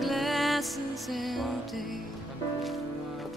glass is empty.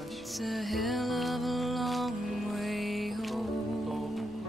It's a hell of a long way home.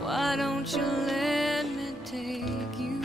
Why don't you let me take you?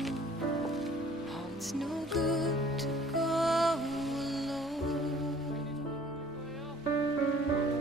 It's no good to go alone.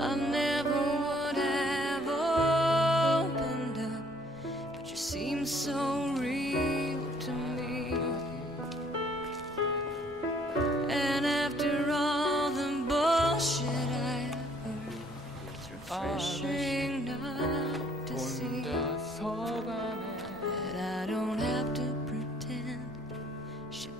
I never would have opened up, but you seem so.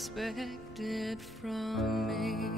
expected from me.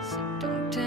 So don't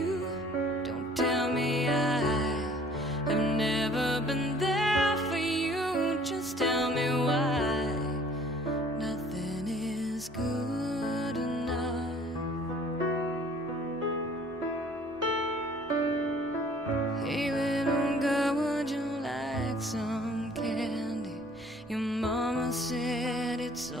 like some candy. Your mama said it's okay.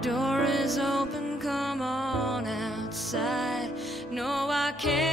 Door is open, come on outside. No, I can't.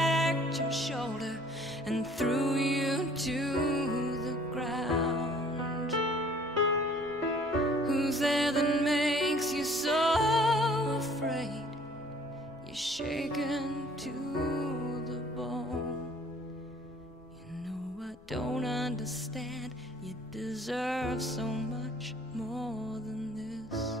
don't understand. You deserve so much more than this.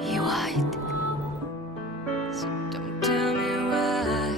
You white. So don't tell me why.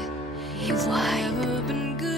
You white. Never been good.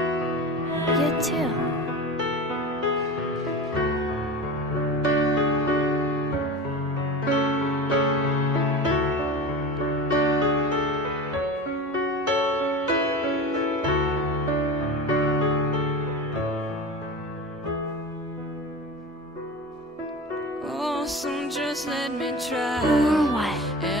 awesome, just let me try. Or what?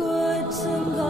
good to go.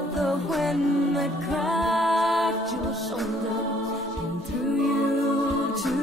that cracked your shoulder and threw you to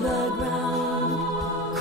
the ground?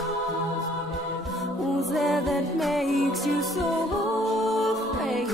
Who's there that makes you so afraid?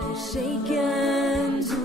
They're shaken to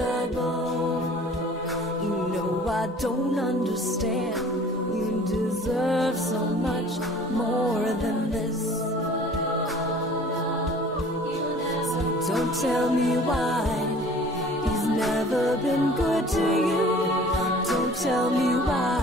the bone. You know I don't understand. You deserve don't tell me why he's never been good to you. Don't tell me why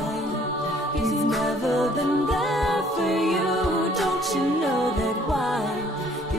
he's never been there for you. Don't you know that why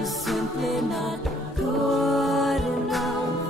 is simply not good enough?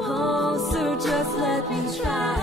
Oh, so just let me try,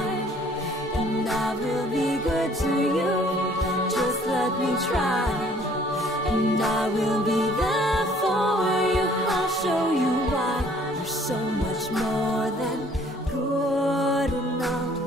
and I will be good to you. Just let me try, and I will be show you why you're so much more than good enough.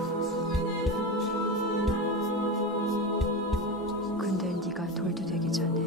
근데 네가 돌도 되기 전에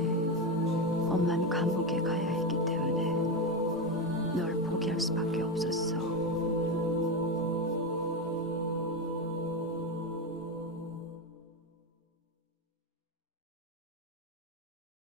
엄마는 감옥에 가야 했기 때문에 널 포기할 수밖에 없었어.